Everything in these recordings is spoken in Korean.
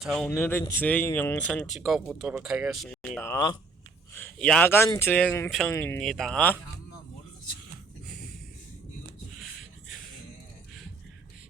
자, 오늘은 주행 영상 찍어보도록 하겠습니다. 야간 주행평입니다.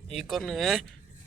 이거는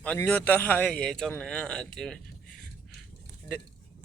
언유도 할 예정은 아직 네,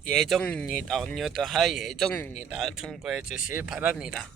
예정입니다. 언유도 할 예정입니다. 참고해 주실 바랍니다.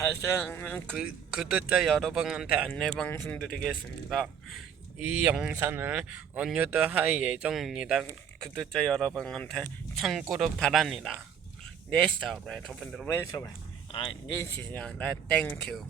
다시 한번 그, 구독자 여러분한테 안내 방송 드리겠습니다. 이 영상을 언유도 할 예정입니다. 구독자 여러분한테 참고로 바랍니다. 네, 스타브레, 저분들 왜 스타브레? 아, 네, 시작다, 땡큐.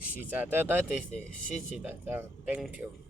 시작 다, 다시, 시작 다, 땡큐.